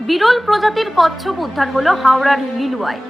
বিরল প্রজাতির কচ্ছপ উদ্ধার হলো হাওড়ার লিলুয়ায়।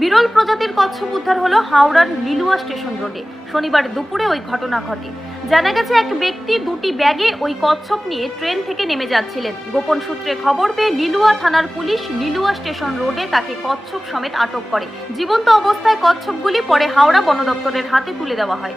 বিরল প্রজাতির কচ্ছপ উদ্ধার হলো হাওড়ার লিলুয়া স্টেশন রোডে। শনিবার দুপুরে ওই ঘটনা ঘটে। জানা গেছে এক ব্যক্তি দুটি ব্যাগে ওই কচ্ছপ নিয়ে ট্রেন থেকে নেমে যাচ্ছিলেন। গোপন সূত্রে খবর পেয়ে লিলুয়া থানার পুলিশ লিলুয়া স্টেশন রোডে তাকে কচ্ছপ সমেত আটক করে। জীবন্ত অবস্থায় কচ্ছপগুলি পরে হাওড়া বন দপ্তরের হাতে তুলে দেওয়া হয়।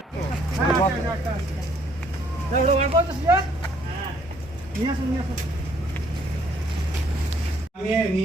নিয়ে নিয়ে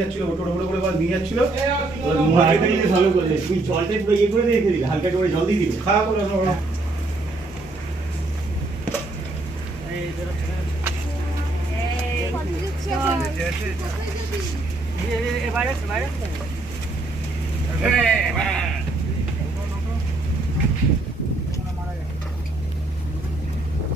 যাচ্ছিল ওটো ওটো করে করে নিয়ে যাচ্ছিল তুই জলটা একটু ইয়ে করে রেখে দিবি হালকা করে জল দিয়ে দিবি খাওয়া করে আমরা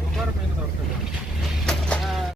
Tocarme